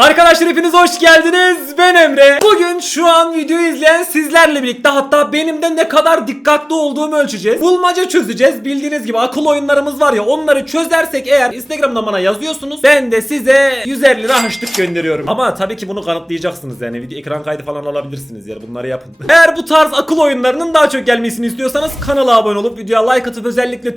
Arkadaşlar hepiniz hoş geldiniz. Ben Emre. Bugün şu an videoyu izleyen sizlerle birlikte hatta benim de ne kadar dikkatli olduğumu ölçeceğiz. Bulmaca çözeceğiz. Bildiğiniz gibi akıl oyunlarımız var ya onları çözersek eğer Instagram'dan bana yazıyorsunuz. Ben de size 150 lira harçlık gönderiyorum. Ama tabii ki bunu kanıtlayacaksınız yani. Video ekran kaydı falan alabilirsiniz yani bunları yapın. Eğer bu tarz akıl oyunlarının daha çok gelmesini istiyorsanız kanala abone olup videoya like atıp özellikle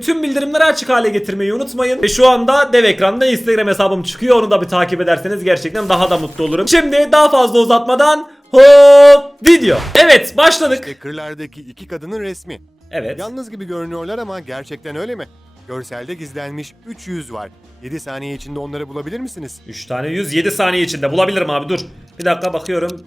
tüm bildirimleri açık hale getirmeyi unutmayın. Ve şu anda dev ekranda Instagram hesabım çıkıyor. Onu da bir takip ederseniz gerçekten daha da mutlu olurum. Şimdi daha fazla uzatmadan hop video. Evet başladık. Sticker'lardaki iki kadının resmi. Evet. Yalnız gibi görünüyorlar ama gerçekten öyle mi? Görselde gizlenmiş 300 var. 7 saniye içinde onları bulabilir misiniz? 3 tane 100 7 saniye içinde bulabilirim abi dur. Bir dakika bakıyorum.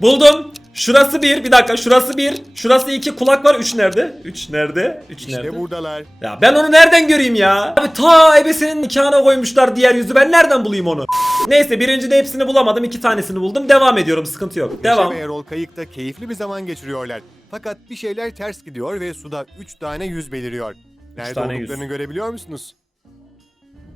Buldum. Şurası bir, bir dakika şurası bir, şurası iki kulak var. 3 nerede? 3 nerede? 3 İşte nerede? buradalar. Ya ben onu nereden göreyim ya? Abi ta ebesinin nikahına koymuşlar diğer yüzü. Ben nereden bulayım onu? Neyse birincide hepsini bulamadım. iki tanesini buldum. Devam ediyorum. Sıkıntı yok. Neşe Devam. ve Erol kayıkta keyifli bir zaman geçiriyorlar. Fakat bir şeyler ters gidiyor ve suda 3 tane yüz beliriyor. Nerede tane yüz. olduklarını görebiliyor musunuz?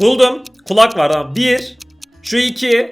Buldum. Kulak var ha. Bir. Şu iki.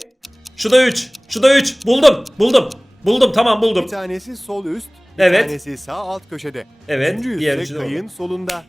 Şu da üç. Şu da üç. Buldum. Buldum. Buldum. Tamam buldum. Bir tanesi sol üst, bir Evet. tanesi sağ alt köşede. Evet, Üçüncü diğer ise üçü de orada. kayığın solunda.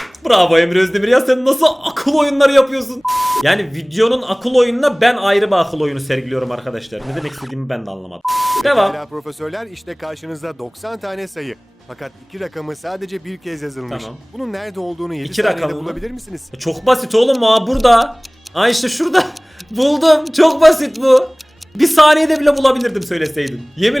Bravo Emre Özdemir ya sen nasıl akıl oyunları yapıyorsun? Yani videonun akıl oyununa ben ayrı bir akıl oyunu sergiliyorum arkadaşlar. Ne demek istediğimi ben de anlamadım. Devam. Hala profesörler işte karşınızda 90 tane sayı. Fakat iki rakamı sadece bir kez yazılmış. Tamam. Bunun nerede olduğunu 7 İki saniyede rakamı mı? bulabilir misiniz? Çok basit oğlum ha burada. Ha işte şurada. Buldum. Çok basit bu. Bir saniyede bile bulabilirdim söyleseydin. Yemin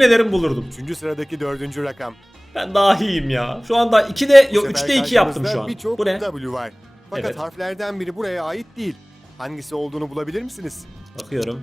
ederim bulurdum. Üçüncü sıradaki dördüncü rakam. Ben dahiyim ya. Şu anda 2'de Bu yok sefer 3'te 2 yaptım şu an. Birçok Bu ne? W var. Fakat Evet. harflerden biri buraya ait değil. Hangisi olduğunu bulabilir misiniz? Bakıyorum.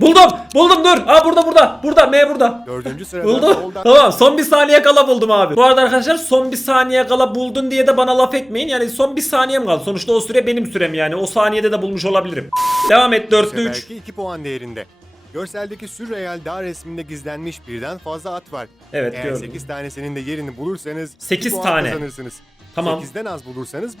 Buldum. Buldum dur. Ha burada burada. Burada M burada. Dördüncü sırada Buldum. soldan Tamam son bir saniye kala buldum abi. Bu arada arkadaşlar son bir saniye kala buldun diye de bana laf etmeyin. Yani son bir saniyem kaldı. Sonuçta o süre benim sürem yani. O saniyede de bulmuş olabilirim. Devam et bu 4'te 3. seferki 2 puan değerinde. Görseldeki sürreel dağ resminde gizlenmiş birden fazla at var. Evet, Eğer gördüm. 8 tanesinin de yerini bulursanız Sekiz 2 puan tane. kazanırsınız. Tamam. 8'den az bulursanız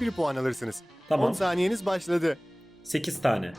1 puan alırsınız. Tamam. 10 saniyeniz başladı. 8 tane.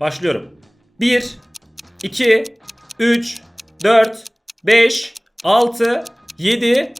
Başlıyorum. 1 2 3 4 5 6 7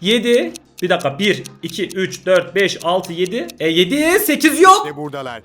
7 bir dakika 1 2 3 4 5 6 7 e 7 8 yok. Ve buradalar.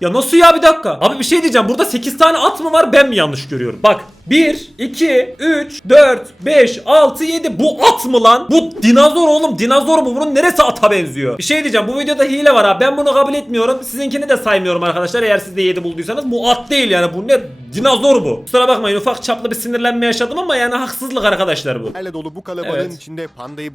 Ya nasıl ya bir dakika? Abi bir şey diyeceğim. Burada 8 tane at mı var? Ben mi yanlış görüyorum? Bak. 1, 2, 3, 4, 5, 6, 7. Bu at mı lan? Bu dinozor oğlum. Dinozor mu? Bunun neresi ata benziyor? Bir şey diyeceğim. Bu videoda hile var abi. Ben bunu kabul etmiyorum. Sizinkini de saymıyorum arkadaşlar. Eğer siz de 7 bulduysanız. Bu at değil yani. Bu ne? Dinozor bu. Kusura bakmayın. Ufak çaplı bir sinirlenme yaşadım ama yani haksızlık arkadaşlar bu. Herle dolu bu kalabalığın Evet. içinde pandayı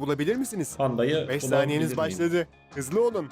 bulabilir misiniz? Pandayı 5 bulabilir saniyeniz miyim? başladı. Hızlı olun.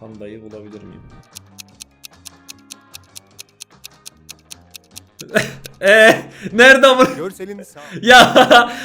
Pandayı bulabilir miyim? Eee nerede ama? Görselin sağ. Ya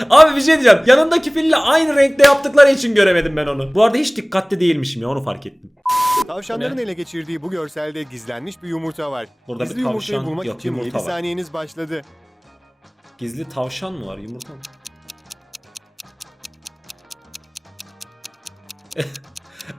abi bir şey diyeceğim. Yanındaki fille aynı renkte yaptıkları için göremedim ben onu. Bu arada hiç dikkatli değilmişim ya onu fark ettim. Tavşanların Ne? ele geçirdiği bu görselde gizlenmiş bir yumurta var. Burada bir Gizli yumurtayı tavşan bulmak yok, için yumurta 7 var. saniyeniz başladı. Gizli tavşan mı var yumurta mı?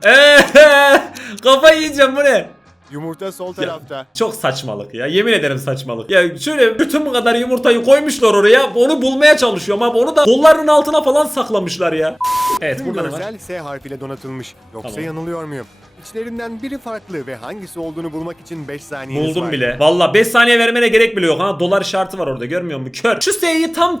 Eee kafayı yiyeceğim bu ne? Yumurta sol tarafta. Çok saçmalık ya. Yemin ederim saçmalık. Ya şöyle bütün bu kadar yumurtayı koymuşlar oraya. Onu bulmaya çalışıyorum ama onu da kollarının altına falan saklamışlar ya. Evet Tüm burada ne var? görsel S harfiyle donatılmış. Yoksa Tamam. yanılıyor muyum? İçlerinden biri farklı ve hangisi olduğunu bulmak için 5 saniyeniz Buldum var. bile. Valla 5 saniye vermene gerek bile yok ha. Dolar işareti var orada görmüyor musun? Kör. Şu S'yi tam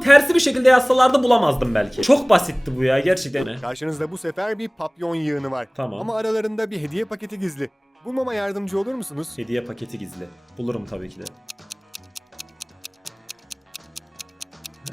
tersi bir şekilde yazsalardı bulamazdım belki. Çok basitti bu ya gerçekten. Karşınızda bu sefer bir papyon yığını var. Tamam. Ama aralarında bir hediye paketi gizli. Bulmama yardımcı olur musunuz? Hediye paketi gizli. Bulurum tabii ki de.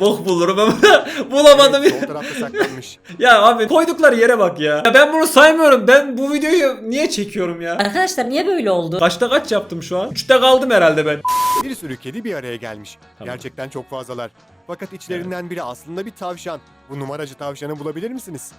Bok bulurum ama bulamadım. Evet, sol tarafta saklanmış. ya abi koydukları yere bak ya. ya. Ben bunu saymıyorum. Ben bu videoyu niye çekiyorum ya? Arkadaşlar niye böyle oldu? Kaçta kaç yaptım şu an? 3'te kaldım herhalde ben. Bir sürü kedi bir araya gelmiş. Tamam. Gerçekten çok fazlalar. Fakat içlerinden biri aslında bir tavşan. Bu numaracı tavşanı bulabilir misiniz?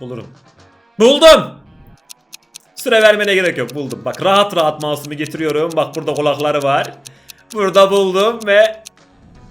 Bulurum. Buldum. Süre vermene gerek yok. Buldum. Bak rahat rahat mouse'umu getiriyorum. Bak burada kulakları var. Burada buldum ve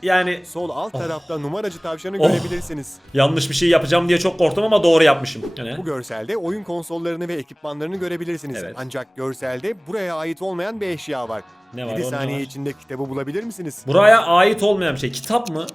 yani Sol alt Oh. tarafta numaracı tavşanı Oh. görebilirsiniz. yanlış bir şey yapacağım diye çok korktum ama doğru yapmışım. Yani Bu görselde oyun konsollarını ve ekipmanlarını görebilirsiniz. Evet. Ancak görselde buraya ait olmayan bir eşya var. ne var? 7 orada saniye var? içinde kitabı bulabilir misiniz? Buraya ait olmayan bir şey. Kitap mı?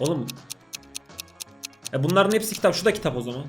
Oğlum. E bunların hepsi kitap. Şu da kitap o zaman.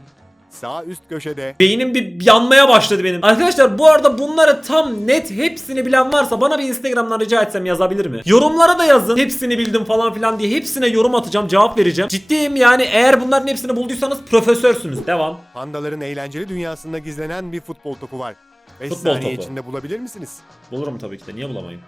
Sağ üst köşede Beynim bir yanmaya başladı benim. Arkadaşlar bu arada bunları tam net hepsini bilen varsa bana bir Instagram'dan rica etsem yazabilir mi? Yorumlara da yazın. Hepsini bildim falan filan diye hepsine yorum atacağım, cevap vereceğim. Ciddiyim yani eğer bunların hepsini bulduysanız profesörsünüz. Devam. pandaların eğlenceli dünyasında gizlenen bir futbol topu var. 5 Futbol saniye topu. içinde bulabilir misiniz? Bulurum tabii ki de. Niye bulamayayım?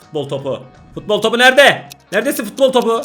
Futbol topu. Futbol topu nerede? Neredesin futbol topu?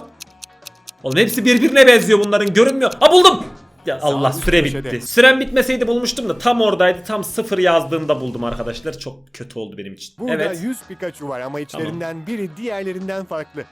Oğlum hepsi birbirine benziyor bunların. Görünmüyor. Ha buldum. Ya Sağ Allah üst süre köşede. bitti. Süren bitmeseydi bulmuştum da tam oradaydı. Tam sıfır yazdığında buldum arkadaşlar. Çok kötü oldu benim için. Burada evet. 100 Pikachu var ama içlerinden biri diğerlerinden farklı.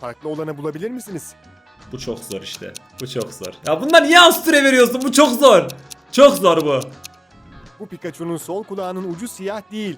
Farklı olanı bulabilir misiniz? Bu çok zor işte. Bu çok zor. Ya bunda niye az süre veriyorsun? Bu çok zor. Çok zor bu. Bu Pikachu'nun sol kulağının ucu siyah değil.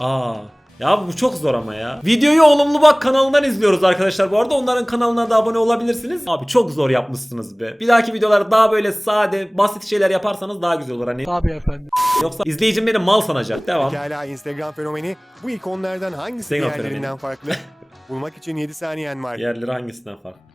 Aa. Ya bu çok zor ama ya. Videoyu Olumlu Bak kanalından izliyoruz arkadaşlar. Bu arada onların kanalına da abone olabilirsiniz. Abi çok zor yapmışsınız be. Bir dahaki videolar daha böyle sade, basit şeyler yaparsanız daha güzel olur hani. Tabii efendim. Yoksa izleyicim beni mal sanacak. Devam. Pekala Instagram fenomeni bu ikonlardan hangisi Instagram diğerlerinden fenomeni. farklı? Bulmak için 7 saniyen var. Diğerleri hangisinden farklı?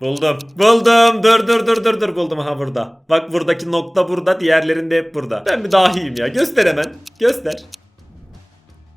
Buldum. Buldum. Dur dur dur dur dur buldum ha burada. Bak buradaki nokta burada, diğerlerinde hep burada. Ben bir dahiyim ya. Göster hemen. Göster.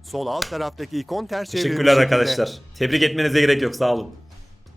Sol alt taraftaki ikon ters çevrilmiş Teşekkürler şekilde. arkadaşlar. Tebrik etmenize gerek yok sağ olun.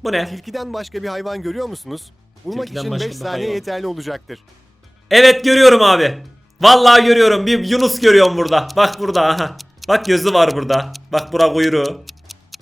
Bu ne? Tilkiden başka bir hayvan görüyor musunuz? Bulmak Tilkiden için başka 5 bir saniye hayvan. yeterli olacaktır. Evet görüyorum abi. Vallahi görüyorum. Bir Yunus görüyorum burada. Bak burada aha. Bak gözü var burada. Bak bura kuyruğu.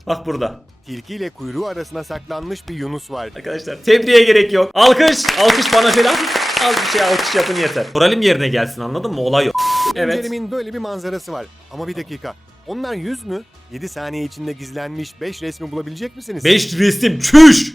Bak burada. Tilki ile kuyruğu arasına saklanmış bir yunus var. Arkadaşlar tebriğe gerek yok. Alkış. Alkış bana falan. Az bir şey alkış yapın yeter. Moralim yerine gelsin anladın mı? Olay yok. Evet. İncelemin böyle bir manzarası var. Ama bir dakika. Onlar 100 mü? 7 saniye içinde gizlenmiş 5 resmi bulabilecek misiniz? 5 resim. Çüş.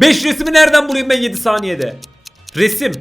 5 resmi nereden bulayım ben 7 saniyede? Resim.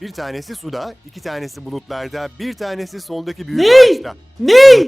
Bir tanesi suda, iki tanesi bulutlarda, bir tanesi soldaki büyük Ney? ağaçta. Ne?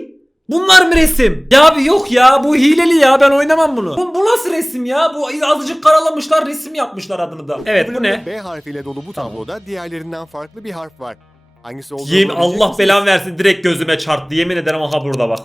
Bunlar mı resim? Ya abi yok ya bu hileli ya ben oynamam bunu. Bu, bu nasıl resim ya? Bu azıcık karalamışlar resim yapmışlar adını da. Evet bu ne? B harfiyle dolu bu Tamam. tabloda diğerlerinden farklı bir harf var. Hangisi olduğunu Yemin Allah misiniz? belan versin direkt gözüme çarptı yemin ederim aha burada bak.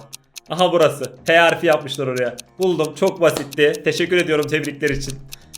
Aha burası. P harfi yapmışlar oraya. Buldum çok basitti. Teşekkür ediyorum tebrikler için.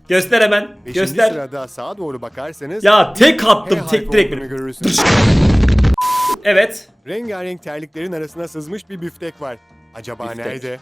Göster hemen. Beşinci Göster. sırada sağa doğru bakarsanız Ya tek attım harfi tek direkt. olduğunu böyle. görürsünüz. Evet. Rengarenk terliklerin arasına sızmış bir büftek var. Acaba Büftek. nerede?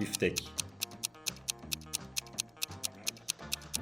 Biftek.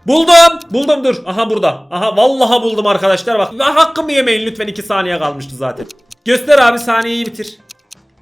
Buldum. Buldum dur. Aha burada. Aha vallahi buldum arkadaşlar bak. Ya Hakkımı yemeyin lütfen 2 saniye kalmıştı zaten. Göster abi saniyeyi bitir.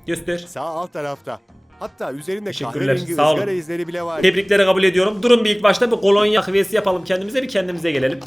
Göster. Sağ alt tarafta. Hatta üzerinde Teşekkürler, kahverengi sağ olun. ızgara izleri bile var. Tebrikleri kabul ediyorum. Durun bir ilk başta bir kolonya kahvesi yapalım kendimize bir kendimize gelelim.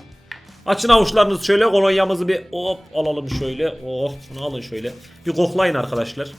Açın avuçlarınızı şöyle kolonyamızı bir hop alalım şöyle. Oh bunu alın şöyle. Bir koklayın arkadaşlar.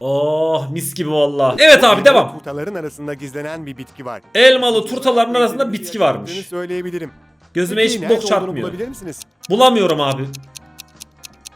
Oh mis gibi valla. Evet abi devam. Turtaların arasında gizlenen bir bitki var. Elmalı turtaların arasında bitki varmış. Söyleyebilirim. Gözüme hiç nerede bok olduğunu çarpmıyor. bulabilir misiniz? Bulamıyorum abi.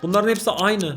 Bunların hepsi aynı.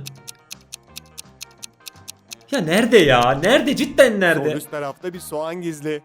Ya nerede ya? Nerede? Cidden Sol nerede? üst tarafta bir soğan gizli.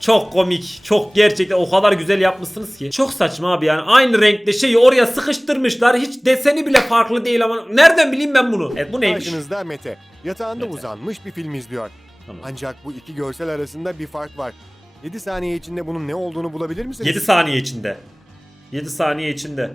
Çok komik. Çok gerçekten o kadar güzel yapmışsınız ki. Çok saçma abi yani. Aynı renkte şeyi oraya sıkıştırmışlar. Hiç deseni bile farklı değil ama. Nereden bileyim ben bunu? Evet bu neymiş? Karşınızda Mete. Yatağında Mete. uzanmış bir film izliyor. Tamam. Ancak bu iki görsel arasında bir fark var. 7 saniye içinde bunun ne olduğunu bulabilir misiniz? 7 saniye içinde. 7 saniye içinde.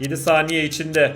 7 saniye içinde.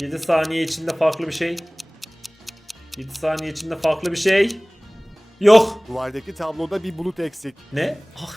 7 saniye içinde farklı bir şey. 7 saniye içinde farklı bir şey. Yok. Duvardaki tabloda bir bulut eksik. Ne? Ah,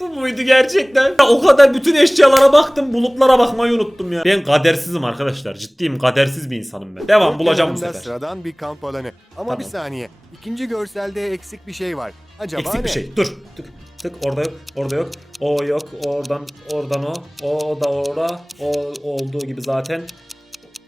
bu muydu gerçekten? Ya o kadar bütün eşyalara baktım bulutlara bakmayı unuttum ya. Ben kadersizim arkadaşlar. Ciddiyim kadersiz bir insanım ben. Devam bulacağım bu yanında sefer. sıradan bir kamp alanı. Ama Tamam. bir saniye. İkinci görselde eksik bir şey var. Acaba Eksik ne? bir şey. Dur. Tık. Tık orada yok. Orada yok. O yok. Oradan oradan o. O da orada. O olduğu gibi zaten.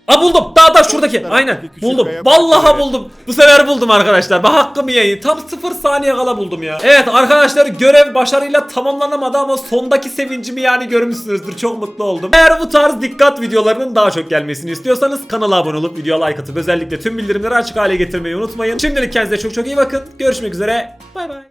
Aa buldum. Daha da şuradaki. Aynen. Buldum. Vallahi buldum. Bu sefer buldum arkadaşlar. Bak hakkımı yayın. Tam 0 saniye kala buldum ya. Evet arkadaşlar görev başarıyla tamamlanamadı ama sondaki sevincimi yani görmüşsünüzdür. Çok mutlu oldum. Eğer bu tarz dikkat videolarının daha çok gelmesini istiyorsanız kanala abone olup videoya like atıp özellikle tüm bildirimleri açık hale getirmeyi unutmayın. Şimdilik kendinize çok çok iyi bakın. Görüşmek üzere. Bay bay.